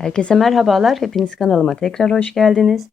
Herkese merhabalar. Hepiniz kanalıma tekrar hoş geldiniz.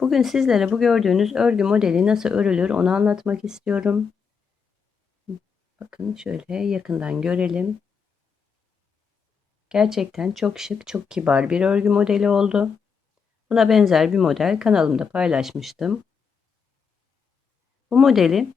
Bugün sizlere bu gördüğünüz örgü modeli nasıl örülür onu anlatmak istiyorum. Bakın şöyle yakından görelim. Gerçekten çok şık, çok kibar bir örgü modeli oldu. Buna benzer bir model kanalımda paylaşmıştım. Bu modeli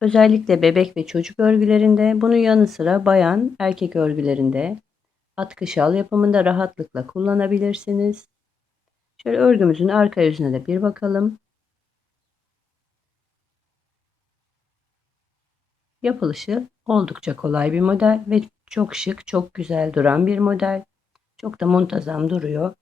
özellikle bebek ve çocuk örgülerinde, bunun yanı sıra bayan, erkek örgülerinde, atkı şal yapımında rahatlıkla kullanabilirsiniz. Şöyle örgümüzün arka yüzüne de bir bakalım. Yapılışı oldukça kolay bir model ve çok şık, çok güzel duran bir model. Çok da muntazam duruyor.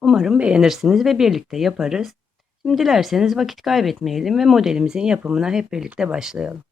Umarım beğenirsiniz ve birlikte yaparız. Şimdi dilerseniz vakit kaybetmeyelim ve modelimizin yapımına hep birlikte başlayalım.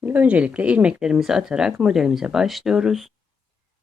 Şimdi öncelikle ilmeklerimizi atarak modelimize başlıyoruz.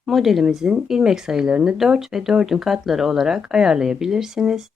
Modelimizin ilmek sayılarını 4 ve 4'ün katları olarak ayarlayabilirsiniz.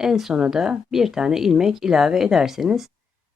En sona da bir tane ilmek ilave ederseniz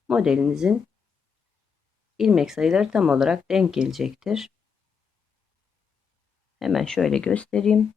modelinizin ilmek sayıları tam olarak denk gelecektir. Hemen şöyle göstereyim.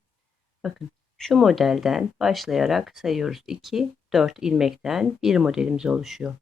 Bakın şu modelden başlayarak sayıyoruz. 2, 4 ilmekten bir modelimiz oluşuyor.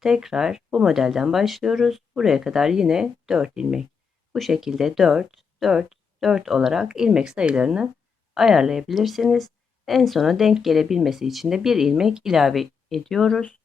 Tekrar bu modelden başlıyoruz. Buraya kadar yine 4 ilmek. Bu şekilde 4, 4, 4 olarak ilmek sayılarını ayarlayabilirsiniz. En sona denk gelebilmesi için de bir ilmek ilave ediyoruz.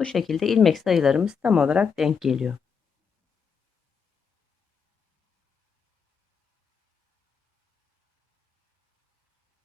Bu şekilde ilmek sayılarımız tam olarak denk geliyor.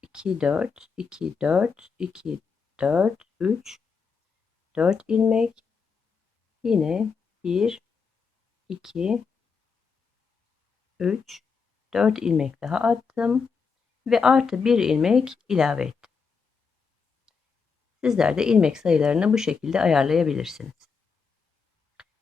İki, dört, iki, dört, iki, dört, üç, dört ilmek, Yine 1, 2, 3, 4 ilmek daha attım ve artı 1 ilmek ilave ettim. Sizler de ilmek sayılarını bu şekilde ayarlayabilirsiniz.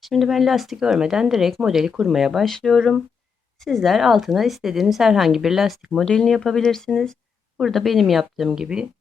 Şimdi ben lastik örmeden direkt modeli kurmaya başlıyorum. Sizler altına istediğiniz herhangi bir lastik modelini yapabilirsiniz. Burada benim yaptığım gibi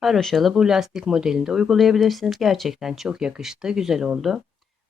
haroşalı bu lastik modelinde uygulayabilirsiniz. Gerçekten çok yakıştı, güzel oldu.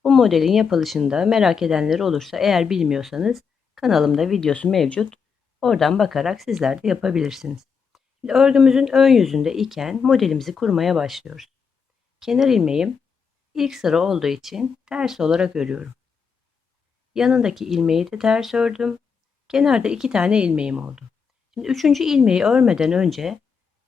Bu modelin yapılışında merak edenler olursa eğer bilmiyorsanız kanalımda videosu mevcut. Oradan bakarak sizler de yapabilirsiniz. Örgümüzün ön yüzünde iken modelimizi kurmaya başlıyoruz. Kenar ilmeğim ilk sıra olduğu için ters olarak örüyorum. Yanındaki ilmeği de ters ördüm. Kenarda iki tane ilmeğim oldu. Şimdi üçüncü ilmeği örmeden önce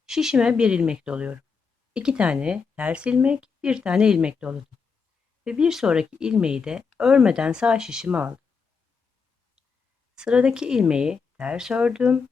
şişime bir ilmek doluyorum. İki tane ters ilmek, bir tane ilmek doladım ve bir sonraki ilmeği de örmeden sağ şişime aldım. Sıradaki ilmeği ters ördüm.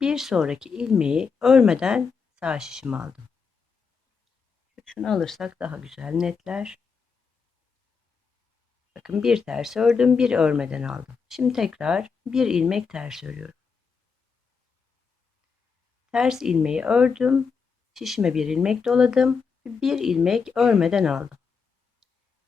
Bir sonraki ilmeği örmeden sağ şişime aldım. Şunu alırsak daha güzel netler. Bakın bir ters ördüm, bir örmeden aldım. Şimdi tekrar bir ilmek ters örüyorum. Ters ilmeği ördüm, şişime bir ilmek doladım bir ilmek örmeden aldım.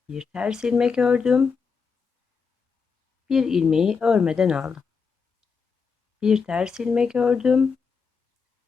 Bir ters ilmek ördüm. Bir ilmeği örmeden aldım. Bir ters ilmek ördüm.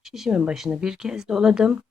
Şişimin başını bir kez doladım.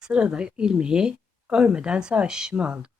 Sırada ilmeği örmeden sağ şişime aldım.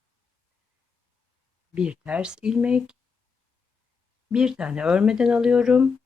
Bir ters ilmek. Bir tane örmeden alıyorum.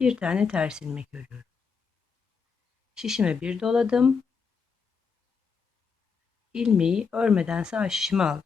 Bir tane ters ilmek örüyorum. Şişime bir doladım ilmeği örmeden sağ şişime aldım.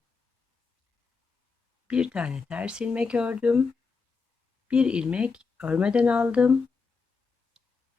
Bir tane ters ilmek ördüm. Bir ilmek örmeden aldım.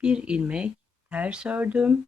Bir ilmek ters ördüm.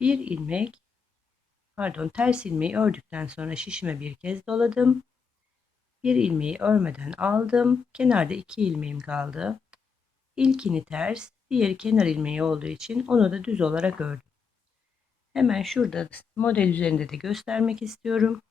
Bir ilmek pardon ters ilmeği ördükten sonra şişime bir kez doladım. Bir ilmeği örmeden aldım. Kenarda iki ilmeğim kaldı. İlkini ters, diğeri kenar ilmeği olduğu için onu da düz olarak ördüm. Hemen şurada model üzerinde de göstermek istiyorum.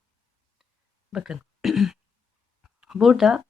Bakın. Burada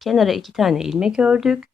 kenara iki tane ilmek ördük.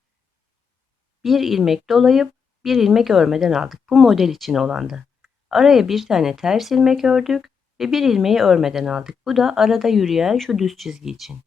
Bir ilmek dolayıp bir ilmek örmeden aldık. Bu model için olandı. Araya bir tane ters ilmek ördük ve bir ilmeği örmeden aldık. Bu da arada yürüyen şu düz çizgi için.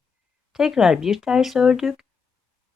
Tekrar bir ters ördük.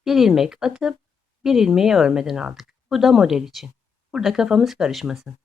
Bir ilmek atıp bir ilmeği örmeden aldık. Bu da model için. Burada kafamız karışmasın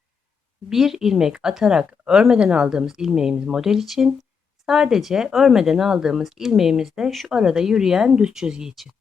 bir ilmek atarak örmeden aldığımız ilmeğimiz model için Sadece örmeden aldığımız ilmeğimizde şu arada yürüyen düz çizgi için.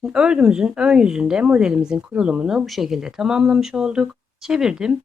Şimdi örgümüzün ön yüzünde modelimizin kurulumunu bu şekilde tamamlamış olduk. Çevirdim.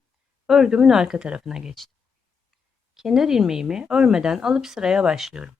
Örgümün arka tarafına geçtim. Kenar ilmeğimi örmeden alıp sıraya başlıyorum.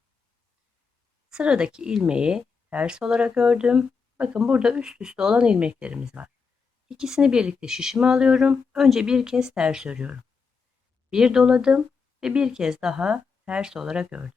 Sıradaki ilmeği ters olarak ördüm. Bakın burada üst üste olan ilmeklerimiz var. İkisini birlikte şişime alıyorum. Önce bir kez ters örüyorum. Bir doladım ve bir kez daha ters olarak ördüm.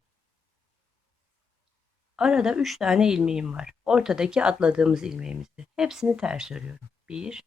Arada 3 tane ilmeğim var. Ortadaki atladığımız ilmeğimizdi. Hepsini ters örüyorum. 1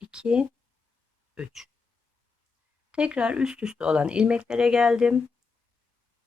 2 3 Tekrar üst üste olan ilmeklere geldim.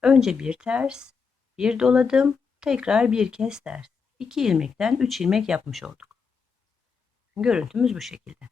Önce bir ters, bir doladım, tekrar bir kez ters. 2 ilmekten 3 ilmek yapmış olduk. Görüntümüz bu şekilde.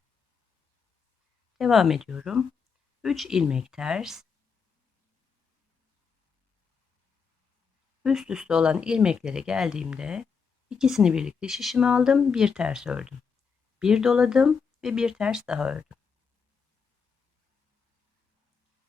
Devam ediyorum. 3 ilmek ters. Üst üste olan ilmeklere geldiğimde ikisini birlikte şişime aldım, bir ters ördüm. Bir doladım ve bir ters daha ördüm.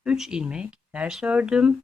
3 ilmek ters ördüm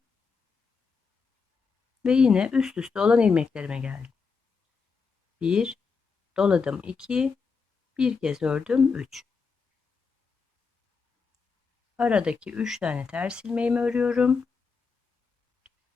ve yine üst üste olan ilmeklerime geldim. 1 doladım 2 bir kez ördüm 3 aradaki 3 tane ters ilmeğimi örüyorum.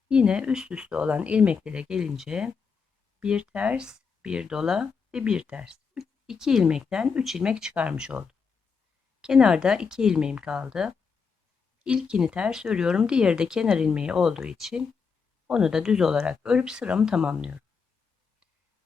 Yine üst üste olan ilmeklere gelince bir ters bir dola ve bir ters. 2 ilmekten 3 ilmek çıkarmış oldum. Kenarda 2 ilmeğim kaldı. İlkini ters örüyorum diğeri de kenar ilmeği olduğu için onu da düz olarak örüp sıramı tamamlıyorum.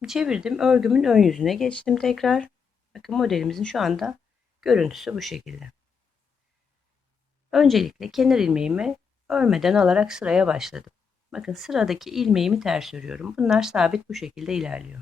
Çevirdim. Örgümün ön yüzüne geçtim tekrar. Bakın modelimizin şu anda görüntüsü bu şekilde. Öncelikle kenar ilmeğimi örmeden alarak sıraya başladım. Bakın sıradaki ilmeğimi ters örüyorum. Bunlar sabit bu şekilde ilerliyor.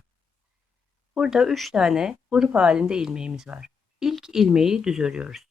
Burada 3 tane grup halinde ilmeğimiz var. İlk ilmeği düz örüyoruz.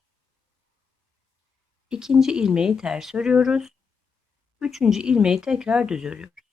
İkinci ilmeği ters örüyoruz. Üçüncü ilmeği tekrar düz örüyoruz.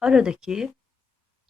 aradaki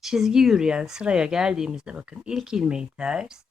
çizgi yürüyen sıraya geldiğimizde bakın ilk ilmeği ters,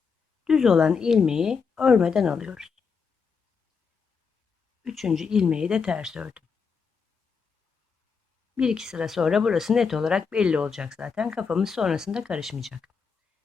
düz olan ilmeği örmeden alıyoruz. Üçüncü ilmeği de ters ördüm. Bir iki sıra sonra burası net olarak belli olacak zaten. Kafamız sonrasında karışmayacak.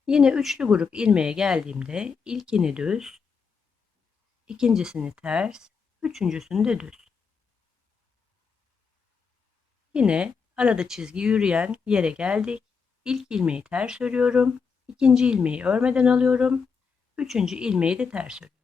Yine üçlü grup ilmeğe geldiğimde ilkini düz, ikincisini ters, üçüncüsünü de düz. Yine Arada çizgi yürüyen yere geldik. İlk ilmeği ters örüyorum. İkinci ilmeği örmeden alıyorum. Üçüncü ilmeği de ters örüyorum.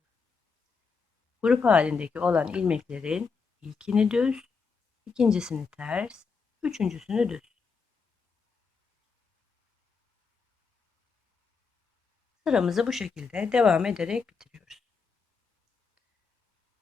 Grup halindeki olan ilmeklerin ilkini düz, ikincisini ters, üçüncüsünü düz. Sıramızı bu şekilde devam ederek bitiriyoruz.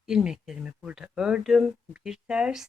İlmeklerimi burada ördüm. Bir ters,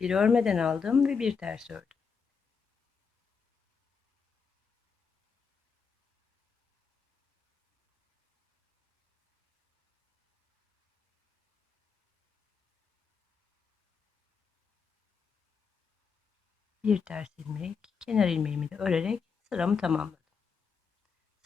bir örmeden aldım ve bir ters ördüm. Bir ters ilmek, kenar ilmeğimi de örerek sıramı tamamladım.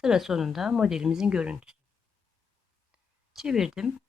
Sıra sonunda modelimizin görüntüsü. Çevirdim.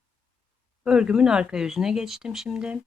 Örgümün arka yüzüne geçtim şimdi.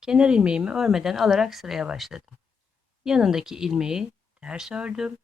Kenar ilmeğimi örmeden alarak sıraya başladım. Yanındaki ilmeği ters ördüm.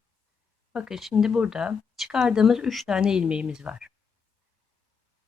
Bakın şimdi burada çıkardığımız 3 tane ilmeğimiz var.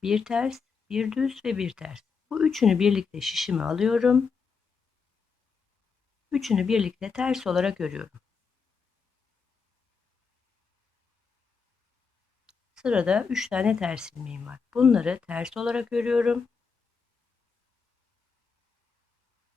Bir ters, bir düz ve bir ters. Bu üçünü birlikte şişime alıyorum. Üçünü birlikte ters olarak örüyorum. Sırada 3 tane ters ilmeğim var. Bunları ters olarak örüyorum.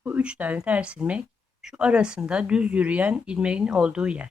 Bu üç tane ters ilmek şu arasında düz yürüyen ilmeğin olduğu yer.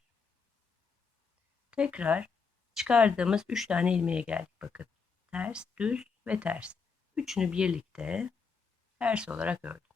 Tekrar çıkardığımız üç tane ilmeğe geldik bakın. Ters, düz ve ters. Üçünü birlikte ters olarak ördüm.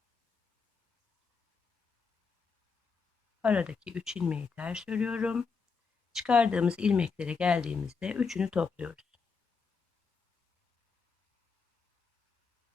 Aradaki üç ilmeği ters örüyorum. Çıkardığımız ilmeklere geldiğimizde üçünü topluyoruz.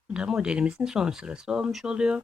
Bu da modelimizin son sırası olmuş oluyor.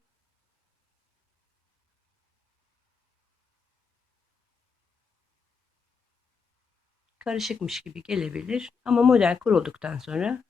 karışıkmış gibi gelebilir ama model kurulduktan sonra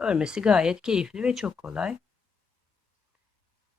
örmesi gayet keyifli ve çok kolay.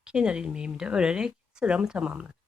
Kenar ilmeğimi de örerek sıramı tamamladım.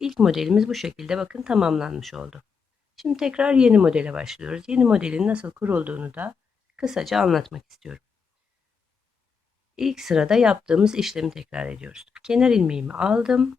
İlk modelimiz bu şekilde bakın tamamlanmış oldu. Şimdi tekrar yeni modele başlıyoruz. Yeni modelin nasıl kurulduğunu da kısaca anlatmak istiyorum. İlk sırada yaptığımız işlemi tekrar ediyoruz. Kenar ilmeğimi aldım.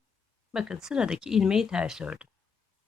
Bakın sıradaki ilmeği ters ördüm.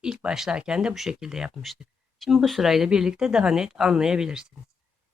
İlk başlarken de bu şekilde yapmıştık. Şimdi bu sırayla birlikte daha net anlayabilirsiniz.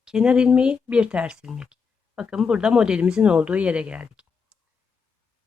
Kenar ilmeği bir ters ilmek. Bakın burada modelimizin olduğu yere geldik.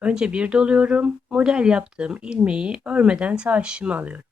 Önce bir doluyorum. Model yaptığım ilmeği örmeden sağ şişime alıyorum.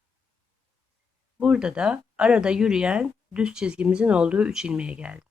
Burada da arada yürüyen düz çizgimizin olduğu 3 ilmeğe geldim.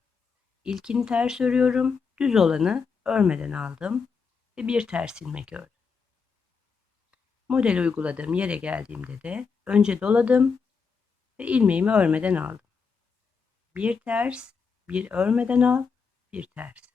İlkini ters örüyorum. Düz olanı örmeden aldım ve bir ters ilmek ördüm. Model uyguladığım yere geldiğimde de önce doladım ve ilmeğimi örmeden aldım. Bir ters, bir örmeden al, bir ters.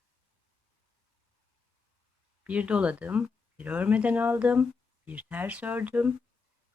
Bir doladım, bir örmeden aldım, bir ters ördüm.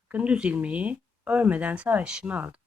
Bakın düz ilmeği örmeden sağ şişime aldım.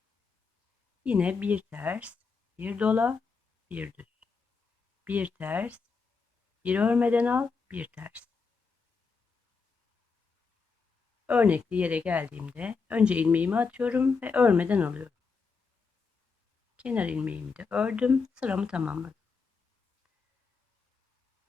Yine bir ters, bir dola, bir düz. Bir ters, bir örmeden al, bir ters. Örnekli yere geldiğimde önce ilmeğimi atıyorum ve örmeden alıyorum. Kenar ilmeğimi de ördüm, sıramı tamamladım.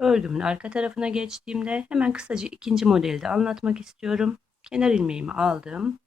Örgümün arka tarafına geçtiğimde hemen kısaca ikinci modeli de anlatmak istiyorum. Kenar ilmeğimi aldım.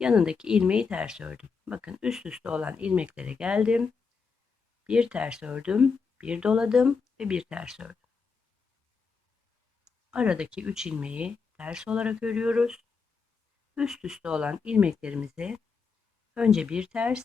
Yanındaki ilmeği ters ördüm. Bakın üst üste olan ilmeklere geldim. Bir ters ördüm, bir doladım ve bir ters ördüm. Aradaki 3 ilmeği ters olarak örüyoruz. Üst üste olan ilmeklerimizi önce bir ters,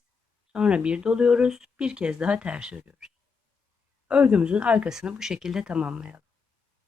sonra bir doluyoruz, bir kez daha ters örüyoruz. Örgümüzün arkasını bu şekilde tamamlayalım.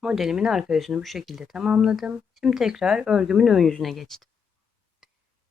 Modelimin arka yüzünü bu şekilde tamamladım. Şimdi tekrar örgümün ön yüzüne geçtim.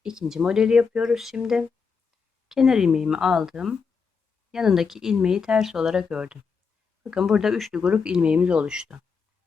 İkinci modeli yapıyoruz şimdi. Kenar ilmeğimi aldım. Yanındaki ilmeği ters olarak ördüm. Bakın burada üçlü grup ilmeğimiz oluştu.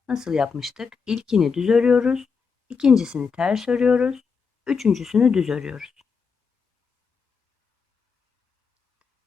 Nasıl yapmıştık? İlkini düz örüyoruz. ikincisini ters örüyoruz. Üçüncüsünü düz örüyoruz.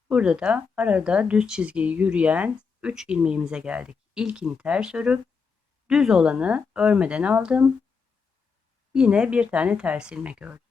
Burada da arada düz çizgiyi yürüyen 3 ilmeğimize geldik. İlkini ters örüp düz olanı örmeden aldım. Yine bir tane ters ilmek ördüm.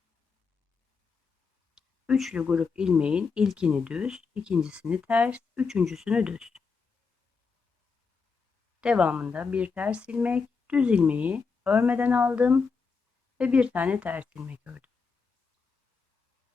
Üçlü grup ilmeğin ilkini düz, ikincisini ters, üçüncüsünü düz. Devamında bir ters ilmek, düz ilmeği örmeden aldım ve bir tane ters ilmek ördüm.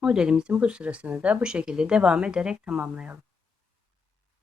Modelimizin bu sırasını da bu şekilde devam ederek tamamlayalım.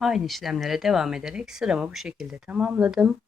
Aynı işlemlere devam ederek sıramı bu şekilde tamamladım.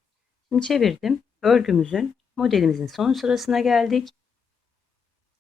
Şimdi çevirdim. Örgümüzün modelimizin son sırasına geldik.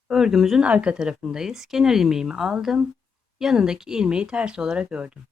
Örgümüzün arka tarafındayız. Kenar ilmeğimi aldım. Yanındaki ilmeği ters olarak ördüm.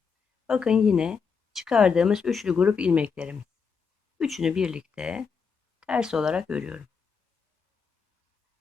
Bakın yine çıkardığımız üçlü grup ilmeklerimiz. Üçünü birlikte ters olarak örüyorum.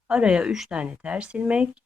Araya 3 tane ters ilmek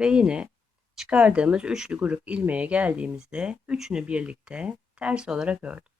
ve yine çıkardığımız üçlü grup ilmeğe geldiğimizde üçünü birlikte ters olarak ördüm.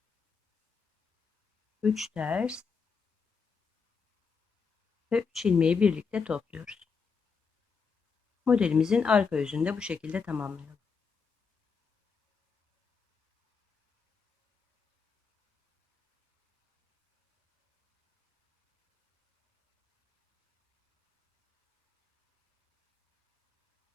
3 ters ve 3 ilmeği birlikte topluyoruz. Modelimizin arka yüzünde bu şekilde tamamlayalım.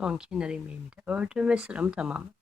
Son kenar ilmeğimi de ördüm ve sıramı tamamladım.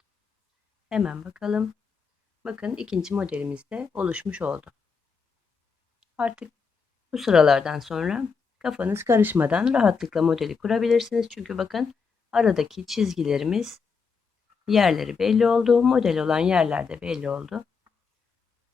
Hemen bakalım. Bakın ikinci modelimiz de oluşmuş oldu. Artık bu sıralardan sonra kafanız karışmadan rahatlıkla modeli kurabilirsiniz. Çünkü bakın aradaki çizgilerimiz yerleri belli oldu. Model olan yerler de belli oldu.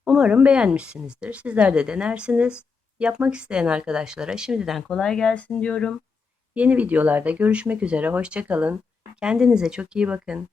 Umarım beğenmişsinizdir. Sizler de denersiniz. Yapmak isteyen arkadaşlara şimdiden kolay gelsin diyorum. Yeni videolarda görüşmek üzere. Hoşçakalın. Kendinize çok iyi bakın.